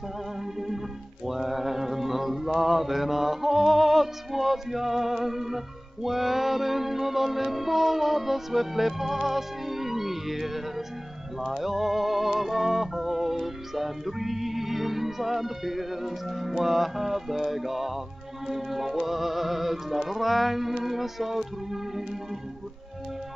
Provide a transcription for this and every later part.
sang when love in our hearts was young. Where in the limbo of the swiftly passing years lie all our hopes and dreams and fears. Where have they gone? The words that rang so true.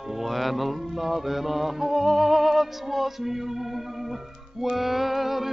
When love in our hearts was new, where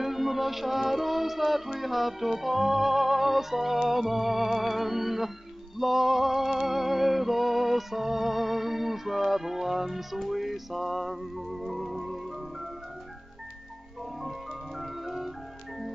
the shadows that we have to pass among lie the songs that once we sung.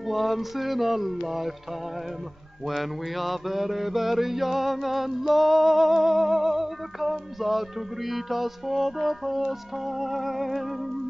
Once in a lifetime, when we are very, very young and love comes out to greet us for the first time,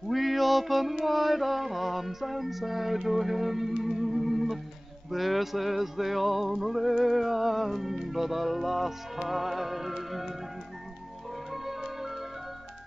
we open wide our arms and say to him, This is the only and the last time.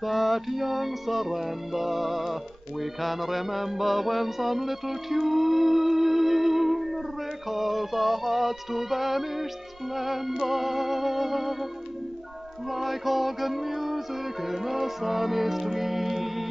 That young surrender we can remember when some little tune recalls our hearts to vanished splendor. Like organ music in a sunny street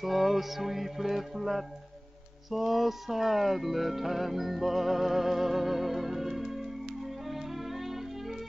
so sweetly flat so sadly tender.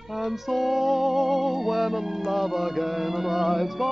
And so when love again rides by,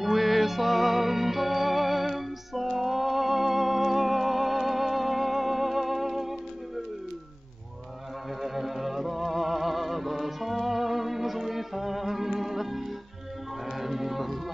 we sometimes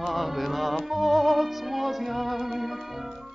love in our hearts was young?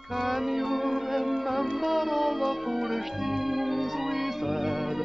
Can you remember all the foolish things we said?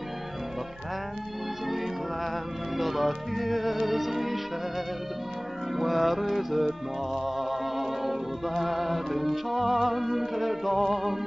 The plans we planned, the tears we shed. Where is it now, that enchanted dawn?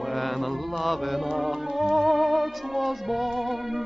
When love in our hearts was born,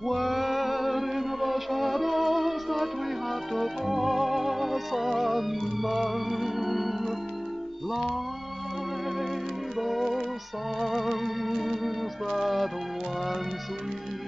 where in the shadows songs that once we